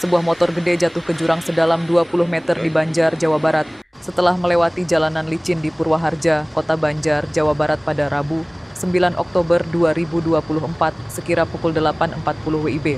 sebuah motor gede jatuh ke jurang sedalam 20 meter di Banjar, Jawa Barat setelah melewati jalanan licin di Purwaharja, Kota Banjar, Jawa Barat pada Rabu, 9 Oktober 2024 sekira pukul 8.40 WIB.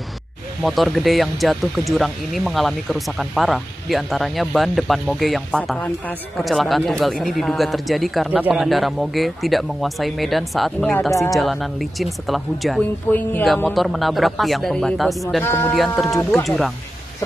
Motor gede yang jatuh ke jurang ini mengalami kerusakan parah, di antaranya ban depan moge yang patah. Kecelakaan tunggal ini diduga terjadi karena pengendara moge tidak menguasai medan saat melintasi jalanan licin setelah hujan, hingga motor menabrak tiang pembatas dan kemudian terjun ke jurang.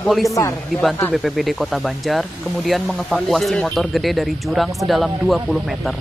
Polisi dibantu BPBD Kota Banjar kemudian mengevakuasi motor gede dari jurang sedalam 20 meter.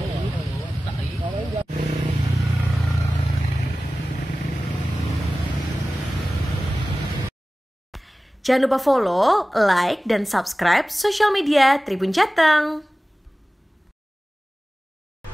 Jangan lupa follow, like, dan subscribe sosial media Tribun Jateng.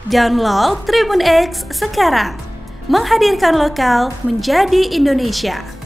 Download Tribun X sekarang. Menghadirkan lokal menjadi Indonesia.